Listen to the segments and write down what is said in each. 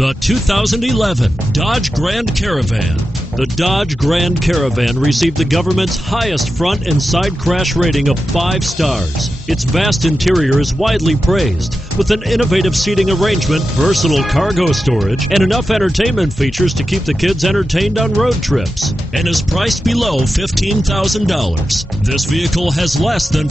The 2011 Dodge Grand Caravan. The Dodge Grand Caravan received the government's highest front and side crash rating of five stars. Its vast interior is widely praised, with an innovative seating arrangement, versatile cargo storage, and enough entertainment features to keep the kids entertained on road trips. And is priced below $15,000. This vehicle has less than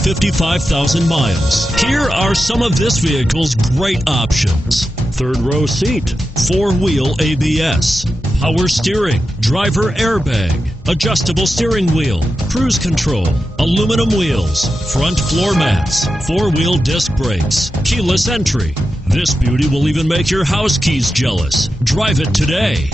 55,000 miles. Here are some of this vehicle's great options third row seat, four wheel ABS, power steering, driver airbag, adjustable steering wheel, cruise control, aluminum wheels, front floor mats, four wheel disc brakes, keyless entry. This beauty will even make your house keys jealous. Drive it today.